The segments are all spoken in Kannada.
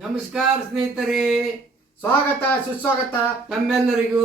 ನಮಸ್ಕಾರ ಸ್ನೇಹಿತರೆ. ಸ್ವಾಗತ ಸುಸ್ವಾಗತ ನಮ್ಮೆಲ್ಲರಿಗೂ.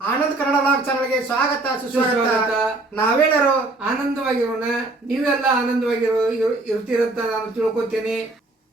ಆನಂದ್ ಕನ್ನಡ ಲಾಗ್ ಚಾನಲ್ಗೆ ಸ್ವಾಗತ ಸುಸ್ವಾಗತ. ನಾವೇನಾರು ನಾವೇನರು ಆನಂದವಾಗಿರೋಣ? ನೀವೆಲ್ಲ ಆನಂದವಾಗಿರೋ ಇರ್- ಇರ್ತೀರಂತ ನಾನು ತಿಳ್ಕೊತೀನಿ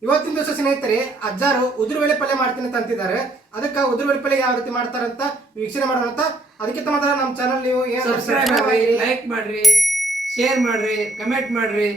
ಇವತ್ತಿನ ದಿವಸ ಸ್ನೇಹಿತರೆ ಅಜ್ಜಾರು ಉದುರುಬೇಳೆ ಪಲ್ಯ ಮಾಡ್ತೀನಿ ಅಂತ ಅಂತಿದ್ದಾರೆ. ಅದಕ್ಕೆ ಉದುರುಬೇಳೆ ಪಲ್ಯ ಯಾವ ರೀತಿ ಮಾಡ್ತಾರಂತ ವೀಕ್ಷಣೆ ಮಾಡೋಣ ಅಂತ. ಅದಕ್ಕಿಂತ ಮೊದಲ ನಮ್ಮ ಚಾನಲ್ ನೀವು ಏನ್ ಸಬ್ಸ್ಕ್ರೈಬ್ ಮಾಡ್ರಿ ಲೈಕ್ ಮಾಡ್ರಿ ಶೇರ್ ಮಾಡ್ರಿ ಕಮೆಂಟ್ ಮಾಡ್ರಿ.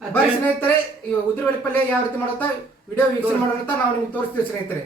ಅದ್ ಬರೀ ಸ್ನೇಹಿತರೆ ಈ ಉದುರುಬೇಳೆ ಪಲ್ಯ ಯಾವ ರೀತಿ ಮಾಡುತ್ತಾ ವಿಡಿಯೋ ವೀಕ್ಷಣೆ ಮಾಡೋಣ ನಾವು ನಿಮ್ಗೆ ತೋರಿಸ್ತೀವಿ ಸ್ನೇಹಿತರೆ.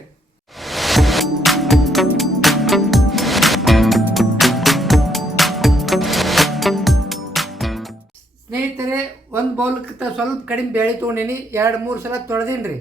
ಸ್ನೇಹಿತರೆ, ಒಂದು ಬೌಲ್ಕಿಂತ ಸ್ವಲ್ಪ ಕಡಿಮೆ ಬೇಳೆ ತೊಗೊಂಡೀನಿ, ಎರಡು ಮೂರು ಸಲ ತೊಳೆದೀನಿ ರೀ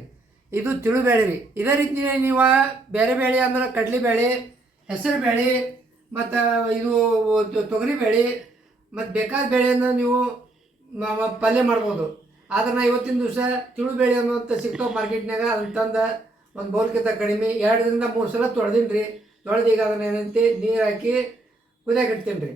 ಇದು ತಿಳು ಬೇಳೆ ರೀ. ಇದೇ ರೀತಿ ನೀವು ಬೇರೆ ಬೇಳೆ ಅಂದ್ರೆ ಹೆಸರು ಬೇಳೆ, ಮತ್ತು ಇದು ತೊಗರಿ ಬೇಳೆ, ಮತ್ತು ಬೇಕಾದ ಬೇಳೆಯನ್ನು ನೀವು ಪಲ್ಯ ಮಾಡ್ಬೋದು. ಆದ್ರೆ ನಾ ಇವತ್ತಿನ ದಿವಸ ತಿಳುಬೇಳೆ ಅನ್ನುವಂಥ ಸಿಗ್ತಾವೆ ಮಾರ್ಕೆಟ್ನಾಗ ಅದನ್ನ ತಂದು ಒಂದು ಬೌಲ್ಕಿಂತ ಕಡಿಮೆ ಎರಡರಿಂದ ಮೂರು ಸಲ ತೊಳೆದೀನಿ ರೀ ತೊಳೆದೀಗ ಅದನ್ನು ಏನಂತೆ ನೀರು ಹಾಕಿ ಕುದಿಯಾಕ ಇಡ್ತೀನಿ ರೀ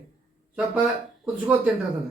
ಸ್ವಲ್ಪ ಕುದಿಸ್ಕೋತೀನಿ ರೀ ಅದನ್ನು.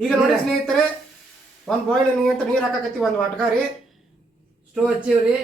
ಈಗ ನೋಡಿ ಸ್ನೇಹಿತರೆ ಒಂದು ಬಾಯ್ಲ್ ನೀರು ನೀರ್ ಹಾಕಕತ್ತಿ ಒಂದು ಸ್ಟೋವ್ ಹಚ್ಚೀವಿ ರೀ.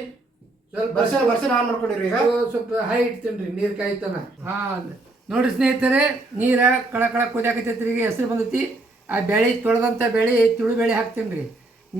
ಸ್ವಲ್ಪ ವರ್ಷ ಬರ್ಸನ ಆನ್ ಮಾಡ್ಕೊಂಡಿರಿ ಈಗ. ಸ್ವಲ್ಪ ಹೈ ಇಡ್ತೀನಿ ರೀ ನೀರು ಕಾಯ್ತಾನ ಹಾಂ ನೋಡಿ ಸ್ನೇಹಿತರೆ ನೀರು ಕಳ ಕಳ ಕುದಿಯಾಕತ್ತೈತಿ ರೀ ಹೆಸರು ಬಂದೈತಿ. ಆ ಬೆಳೆ ತೊಳೆದಂಥ ಬೆಳೆ ತಿಳು ಬೆಳೆ ಹಾಕ್ತೀನಿ ರೀ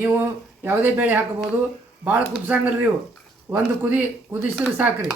ನೀವು ಯಾವುದೇ ಬೇಳೆ ಹಾಕ್ಬೋದು ಭಾಳ ಕುದಿಸಂಗಲ್ಲ ರೀ ಇವು. ಒಂದು ಕುದಿ ಕುದಿಸಿದ್ರೆ ಸಾಕ್ರಿ.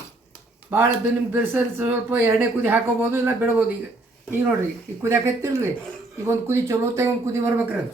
ಭಾಳ ನಿಮ್ಗೆ ಬಿರ್ಸಲ್ ಸ್ವಲ್ಪ ಎರಡನೇ ಕುದಿ ಹಾಕೋಬೋದು ಇಲ್ಲ ಬಿಡ್ಬೋದು. ಈಗ ಈಗ ನೋಡಿರಿ ಈಗ ಕುದಿಯಾಕತ್ತಿಲ್ಲ ರೀ ಈಗ ಒಂದು ಕುದಿ ಚಲೋತ್ತಾಗಿ ಒಂದು ಕುದಿ ಬರ್ಬೇಕ್ರಿ ಅದು.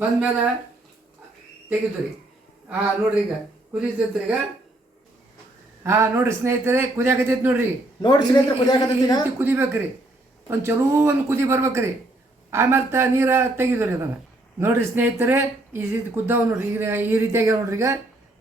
ಬಂದಮೇಲೆ ತೆಗಿತು ರೀ ಹಾಂ ನೋಡ್ರಿ ಈಗ ಕುದೀತೈತ್ರಿ ಈಗ. ಹಾಂ ನೋಡ್ರಿ ಸ್ನೇಹಿತರೆ ಕುದಿಯಾಕತೈತಿ ನೋಡ್ರಿ. ನೋಡಿ ಸ್ನೇಹಿತರೆ, ಕುದಿಯಾಕತ್ತೈತಿ ಈಗ. ಕುದಿಬೇಕ್ರಿ. ಒಂದು ಚಲೋ ಒಂದು ಕುದಿ ಬರ್ಬೇಕ್ರಿ. ಆಮೇಲೆ ತ ನೀರು ತೆಗಿತು ರೀ ಅದನ್ನು. ನೋಡ್ರಿ ಸ್ನೇಹಿತರೆ ಈ ರೀತಿ ಕುದ್ದಾವ ನೋಡ್ರಿ ಈಗ ಈ ರೀತಿಯಾಗಿ ನೋಡ್ರಿ ಈಗ.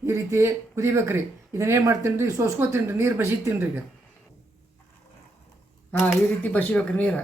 ಈ ರೀತಿ ಕುದಿಬೇಕ್ರಿ. ಇದನ್ನೇನು ಮಾಡ್ತೀನಿ ರೀ ಸೋಸ್ಕೋತೀನಿ ರೀ ನೀರು ಬಸಿತೀನಿ ರೀ ಈಗ. ಹಾಂ ಈ ರೀತಿ ಬಸಿಬೇಕ್ರಿ ನೀರು.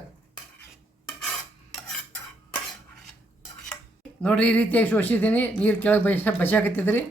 ನೋಡಿರಿ ಈ ರೀತಿಯಾಗಿ ಸೋಸಿದ್ದೀನಿ ನೀರು ಕೆಳಗೆ ಬಸ ಬಸಾಕತ್ತಿದ್ರಿ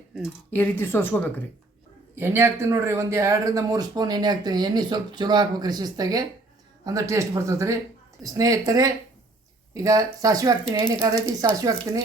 ಈ ರೀತಿ ಸೋಸ್ಕೋಬೇಕ್ರಿ. ಎಣ್ಣೆ ಹಾಕ್ತೀನಿ ನೋಡ್ರಿ ಒಂದು ಎರಡರಿಂದ ಮೂರು ಸ್ಪೂನ್ ಎಣ್ಣೆ ಹಾಕ್ತೀನಿ ಎಣ್ಣೆ ಸ್ವಲ್ಪ ಚಲೋ ಹಾಕ್ಬೇಕ್ರಿ ಶಿಸ್ತಾಗೆ. ಅಂದ್ರೆ ಟೇಸ್ಟ್ ಬರ್ತದೆ ರೀ ಸ್ನೇಹಿತರೆ ಈಗ ಸಾಸಿವೆ ಹಾಕ್ತೀನಿ ಎಣ್ಣೆ ಕಾದೈತಿ ಸಾಸಿವೆ ಹಾಕ್ತೀನಿ.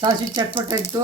ಸಾಸಿವೆ ಚಟ್ಪಟ್ ಆಯಿತು.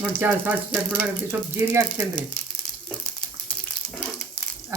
ನೋಡಿ, ಚಾ ಸಾಸಿವೆ ಚಟ್ಪಟ್ ಸ್ವಲ್ಪ ಜೀರಿಗೆ ಹಾಕ್ತೀನಿ ರೀ.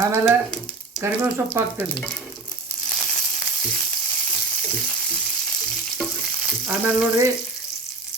ಆಮೇಲೆ ಕರಿಬೇವು ಸೊಪ್ಪು ಹಾಕ್ತೀನಿ ರೀ. ಆಮೇಲೆ ನೋಡಿರಿ,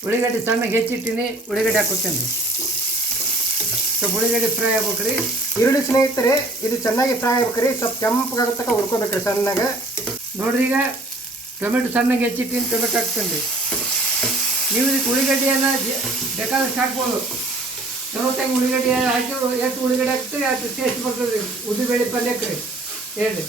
ಉಳ್ಳಿಗಡ್ಡೆ ಸಣ್ಣಗೆ ಹೆಚ್ಚಿಟ್ಟಿನಿ, ಉಳ್ಳಿಗಡ್ಡೆ ಹಾಕೋತೀನಿ ರೀ. ಸ್ವಲ್ಪ ಉಳ್ಳಿಗಡ್ಡೆ ಫ್ರೈ ಆಗ್ಬೇಕ್ರಿ. ಈರುಳ್ಳಿ ಸ್ನೇಹಿತರೆ, ಇದು ಚೆನ್ನಾಗಿ ಫ್ರೈ ಆಗ್ಬೇಕ್ರಿ. ಸ್ವಲ್ಪ ಕೆಂಪಗಾಗತ್ತಕ್ಕ ಹುರ್ಕೋಬೇಕು ರೀ ಸಣ್ಣಗೆ. ನೋಡ್ರಿ ಈಗ ಟೊಮೆಟೊ ಸಣ್ಣಗೆ ಹೆಚ್ಚಿಟ್ಟಿನಿ ಟೊಮೆಟೊ ಹಾಕ್ತೀನಿ. ನೀವು ಇದಕ್ಕೆ ಉಳ್ಳಿಗಡ್ಡೆಯನ್ನು ಬೇಕಾದಷ್ಟು ಹಾಕ್ಬೋದು. ಚಲೋತ್ತಾಗಿ ಉಳ್ಳಿಗಡ್ಡೆ ಹಾಕಿ ಎಷ್ಟು ಉಳ್ಳಿಗಡ್ಡೆ ಹಾಕ್ತೀರಿ, ಅಷ್ಟು ಟೇಸ್ಟ್ ಬರ್ತದೆ. ಉದ್ದಿಬೇಳೆ ಪಲ್ಯಕ್ಕೆ ರೀ ಹೇಳ್ರಿ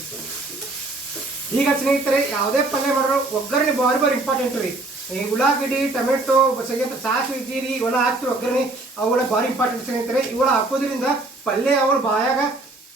ಈಗ ಸ್ನೇಹಿತರೆ, ಯಾವುದೇ ಪಲ್ಯ ಮಾಡೋರು ಒಗ್ಗರಣೆ ಬಾರಿ ಬಾರಿ ಇಂಪಾರ್ಟೆಂಟ್ ರೀ. ಈ ಉಳ್ಳಾಗಡ್ಡಿ, ಟೊಮೆಟೊ ಸಂಗೀತ ಸಾಸಿವೆ ಜೀರಿ, ಇವೆಲ್ಲ ಹಾಕ್ತಿವಿ ಒಗ್ಗರಣೆ, ಅವುಗಳ ಭಾರಿ ಇಂಪಾರ್ಟೆಂಟ್ ಸ್ನೇಹಿತರೆ. ಇವೆಲ್ಲ ಹಾಕೋದ್ರಿಂದ ಪಲ್ಯ ಅವಳ ಬಾಯಾಗ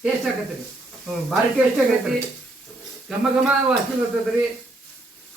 ಟೇಸ್ಟ್ ಆಗತ್ತೆ ರೀ. ಹ್ಞೂ ಭಾರಿ ಟೇಸ್ಟ್ ಆಗೈತಿ ಘಮ ಘಮ ವಾಸನೆ ಬರ್ತದೆ ರೀ.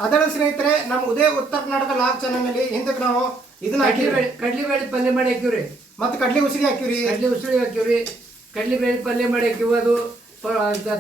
ಅದರ ಸ್ನೇಹಿತರೆ ನಮ್ಮ ಉದಯ ಉತ್ತರ ಕರ್ನಾಟಕ ಲಾಗ್ ಚಾನಲ್ನಲ್ಲಿ ಹಿಂದಕ್ಕೆ ನಾವು ಇದನ್ನ ಕಡ್ಲಿ ಹಾಕಿವ್ರಿ ಬೇಳೆ ಪಲ್ಯ ಮಾಡಿ ಹಾಕಿವ್ರಿ. ಮತ್ತೆ ಕಡ್ಲಿ ಉಸಿರಿ ಹಾಕಿವ್ರಿ. ಕಡ್ಲಿ ಉಸಿರಿ ಹಾಕಿವ್ರಿ. ಕಡ್ಲಿ ಬೇಳೆ ಪಲ್ಯ ಮಾಡಿ ಹಾಕಿವ್ ಅದು.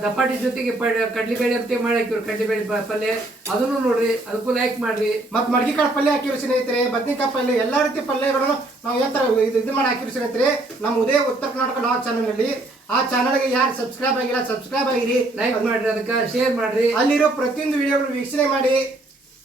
ದಪಾಟಿ ಜೊತೆಗೆ ಪ ಕಡ್ಲಿ ಬೇಳೆ ಅಂತ ಮಾಡಿ ಹಾಕಿವ್ರಿ ಕಡ್ಲಿ ಬೇಳೆ ಪಲ್ಯ. ಅದನ್ನು ನೋಡ್ರಿ ಅದಕ್ಕೂ ಲೈಕ್ ಮಾಡ್ರಿ. ಮತ್ತೆ ಮಡ್ಗಿ ಕಾಳು ಪಲ್ಯ ಹಾಕಿವ್ರಿ ಸ್ನೇಹಿತರೆ ಬದ್ನಿಕಾಯಿ ಪಲ್ಯ ಎಲ್ಲಾ ರೀತಿ ಪಲ್ಯಗಳನ್ನು ನಾವು ಯಾವ ಇದು ಇದು ಮಾಡಿ ಹಾಕಿರು ಸ್ನೇಹಿತರೆ ನಮ್ಮ ಉದಯ ಉತ್ತರ ಕರ್ನಾಟಕ ಲಾಗ್ ಚಾನಲ್ನಲ್ಲಿ ಆ ಚಾನಲ್ಗೆ ಯಾರು ಸಬ್ಸ್ಕ್ರೈಬ್ ಆಗಿಲ್ಲ ಸಬ್ಸ್ಕ್ರೈಬ್ ಆಗಿರಿ. ಲೈಕ್ ಮಾಡ್ರಿ ಅದಕ್ಕೆ ಶೇರ್ ಮಾಡ್ರಿ. ಅಲ್ಲಿರೋ ಪ್ರತಿಯೊಂದು ವಿಡಿಯೋಗಳು ವೀಕ್ಷಣೆ ಮಾಡಿ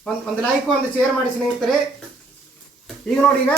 ಒಂದು ಒಂದು ಲೈಕ್ ಒಂದು ಶೇರ್ ಮಾಡಿ ಸ್ನೇಹಿತರೆ. ಈಗ ನೋಡಿ ಈಗ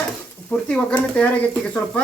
ಪೂರ್ತಿ ಒಗ್ಗರಣೆ ತಯಾರಾಗೈತಿ ಈಗ ಸ್ವಲ್ಪ.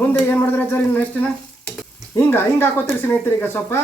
ಮುಂದೆ ಏನು ಮಾಡಿದ್ರೆ ಸರ್ ಇನ್ನು ನೆಕ್ಸ್ಟಿನ ಹಿಂಗ ಹಿಂಗ ಹಾಕೋತೀರಿ ಸ್ನೇಹಿತರೆ ಈಗ ಸ್ವಲ್ಪ.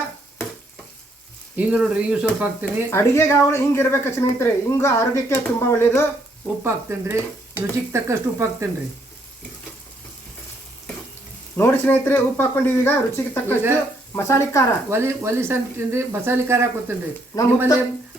ಹಿಂಗ ನೋಡ್ರಿ ಹಿಂಗ ಸ್ವಲ್ಪ ಹಾಕ್ತೀನಿ. ಅಡುಗೆಗೆ ಅವ್ರು ಹಿಂಗೆ ಇರ್ಬೇಕು ಸ್ನೇಹಿತರೆ ಹಿಂಗ ಆರೋಗ್ಯಕ್ಕೆ ತುಂಬ ಒಳ್ಳೇದು. ಉಪ್ಪು ಹಾಕ್ತೀನಿ ರೀ ರುಚಿಗೆ ತಕ್ಕಷ್ಟು ಉಪ್ಪು ಹಾಕ್ತೀನಿ ರೀ ನೋಡಿ ಸ್ನೇಹಿತರೆ ಉಪ್ಪು ಹಾಕೊಂಡಿವಿ ಈಗ ರುಚಿಗೆ ತಕ್ಕಷ್ಟು ಮಸಾಲೆ ಖಾರ. ಒಲಿ ಒಲಿ ಸಂತೀನಿ ಮಸಾಲೆ ಖಾರ ಹಾಕೋತೀನಿ ರೀ ನಮ್ಮ ಮನೆ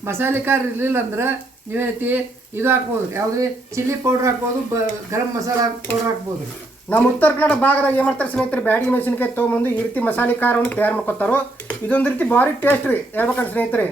ಮಸಾಲೆ ಖಾರ ಇರಲಿಲ್ಲ ಅಂದ್ರೆ ನೀವೇತಿ ಇದು ಹಾಕ್ಬೋದು. ಯಾವುದೇ ಚಿಲ್ಲಿ ಪೌಡ್ರ್ ಹಾಕ್ಬೋದು ಬ ಗರಂ ಮಸಾಲ ಪೌಡ್ರ್ ಹಾಕ್ಬೋದು. ನಮ್ಮ ಉತ್ತರ ಕನ್ನಡ ಭಾಗದಾಗ ಏನು ಮಾಡ್ತಾರೆ ಸ್ನೇಹಿತರೆ? ಬ್ಯಾಡಿಗೆ ಮೆಣಸಿನಕಾಯಿ ತೊಗೊಂಬಂದು ಈ ರೀತಿ ಮಸಾಲೆ ಖಾರವನ್ನು ತಯಾರು ಮಾಡ್ಕೊತಾರೋ ಇದೊಂದು ರೀತಿ ಭಾರಿ ಟೇಸ್ಟ್ ರೀ. ಹೇಳ್ಬೇಕಂದ್ರೆ ಸ್ನೇಹಿತರೆ?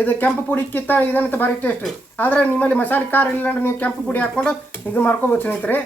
ಇದು ಕೆಂಪು ಪುಡಿ ಕಿತ್ತ ಇದಂತ ಭಾರಿ ಟೇಸ್ಟ್ ರೀ. ಆದರೆ ನಿಮ್ಮಲ್ಲಿ ಮಸಾಲೆ ಖಾರ ಇಲ್ಲ ಅಂದ್ರೆ ನೀವು ಕೆಂಪು ಪುಡಿ ಹಾಕ್ಕೊಂಡು ಇದು ಮಾಡ್ಕೋಬೋದು ಸ್ನೇಹಿತರೆ.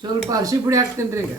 ಸ್ವಲ್ಪ ಅರಿಶಿ ಪುಡಿ ಹಾಕ್ತೀನಿ ರೀ ಈಗ.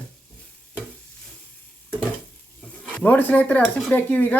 ನೋಡಿ ಸ್ನೇಹಿತರೆ ಅರಿಶಿ ಪುಡಿ ಹಾಕಿವಿ ಈಗ.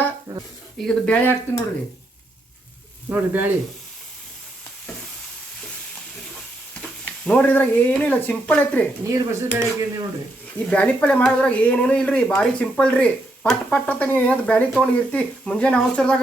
ಈಗ ಇದು ಬೇಳೆ ಹಾಕ್ತೀನಿ ನೋಡ್ರಿ. ನೋಡ್ರಿ ಬೇಳೆ ನೋಡ್ರಿ ಇದ್ರಾಗ ಏನೂ ಇಲ್ಲ ಸಿಂಪಲ್ ಐತ್ರಿ. ನೀರು ಬಸಿದ ಬೆಳಗ್ಗೆ ನೋಡ್ರಿ. ಈ ಬ್ಯಾಲಿ ಪಲ್ಯ ಮಾಡೋದ್ರಾಗ ಏನೇನು ಇಲ್ರಿ ಭಾರಿ ಸಿಂಪಲ್ ರೀ. ಪಟ್ ಪಟ್ ಅಂತ ನೀವು ಏನು ಬ್ಯಾಳಿ ತೊಗೊಂಡು ಇರ್ತಿ ಮುಂಜಾನೆ ಅವಸರದಾಗ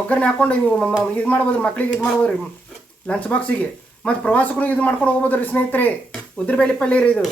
ಒಗ್ಗರಣೆ ಹಾಕೊಂಡು ನೀವು ಇದು ಮಾಡ್ಬೋದು ಮಕ್ಳಿಗೆ ಇದು ಮಾಡ್ಬೋದು ರೀ ಲಂಚ್ ಬಾಕ್ಸಿಗೆ ಮತ್ತು ಪ್ರವಾಸಕ್ಕೂ ಇದು ಮಾಡ್ಕೊಂಡು ಹೋಗ್ಬೋದು ರೀ ಸ್ನೇಹಿತರೆ. ಉದ್ರ ಬ್ಯಾಲಿ ಪಲ್ಯ ರೀ ಇದು.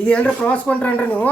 ಈಗ ಎಲ್ಲರೂ ಪ್ರವಾಸಕ್ಕೆ ಹೊಂಟ್ರನ್ರಿ ನೀವು?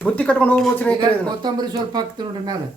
ಬುತ್ತಿ ಕಟ್ಕೊಂಡು ಹೋಗ್ಬೋದು ಸ್ನೇಹಿತರೆ ಕೊತ್ತಂಬರಿ ಸ್ವಲ್ಪ ಹಾಕ್ತೀವಿ ನೋಡ್ರಿ ಮ್ಯಾಲೆ.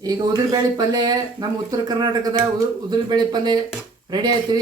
ಈಗ ಉದುರುಬೇಳೆ ಪಲ್ಯ ನಮ್ಮ ಉತ್ತರ ಕರ್ನಾಟಕದ ಉದು- ಉದುರುಬೇಳೆ ಪಲ್ಯ ರೆಡಿ ಆಯ್ತು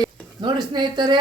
ನೋಡಿ ಸ್ನೇಹಿತರೆ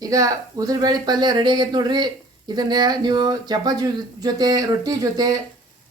ಈಗ ಉದುರುಬೇಳೆ ಪಲ್ಯ ರೆಡಿ ಆಗೈತೆ ನೋಡ್ರಿ. ಇದನ್ನೇ ನೀವು ಚಪಾತಿ ಜೊತೆ ರೊಟ್ಟಿ ಜೊತೆ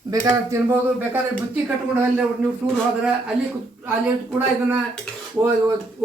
ಬೇಕಾದ್ರೆ ತಿನ್ಬೋದು ಬೇಕಾದ್ರೆ ಬುತ್ತಿ ಕಟ್ಕೊಂಡು ಅಲ್ಲಿ ನೀವು ಟೂರ್ ಹೋದ್ರೆ ಅಲ್ಲಿ ಅಲ್ಲಿ ಕೂಡ ಇದನ್ನ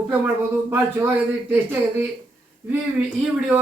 ಉಪಯೋಗ ಮಾಡ್ಬೋದು. ಭಾಳ ಚಲೋ ಆಗಿದ್ರಿ ಟೇಸ್ಟಿ ಆಗಿದ್ರಿ ಈ ವಿಡಿಯೋ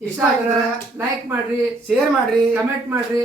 ಇಷ್ಟ ಆಗಿದ್ರೆ ಲೈಕ್ ಮಾಡ್ರಿ ಶೇರ್ ಮಾಡ್ರಿ. ಕಮೆಂಟ್ ಮಾಡ್ರಿ.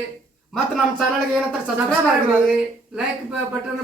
ಮತ್ತು ನಮ್ಮ ಚಾನಲ್ಗೆ ಏನಂತಾರೆ ಸಬ್ಸ್ಕ್ರೈಬ್ ಮಾಡ್ರಿ. ಲೈಕ್ ಬಟನ್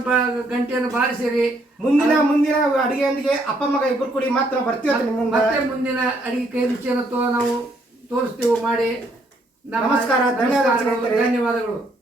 ಗಂಟೆಯನ್ನು ಬಾರಿಸಿರಿ. ಮುಂದಿನ ಮುಂದಿನ ಅಡುಗೆಯೊಂದಿಗೆ ಅಪ್ಪ ಮಗ ಇಬ್ಬರು ಕೂಡಿ ಮಾತ್ರ ಬರ್ತೀವಿ ನಿಮ್ಮ ಮತ್ತೆ ಮುಂದಿನ ಅಡಿಗೆ ಕೈ ರುಚಿಯನ್ನು ನಾವು ತೋರಿಸ್ತೀವಿ ಮಾಡಿ. ನಮಸ್ಕಾರ, ಧನ್ಯವಾದಗಳು ಧನ್ಯವಾದಗಳು.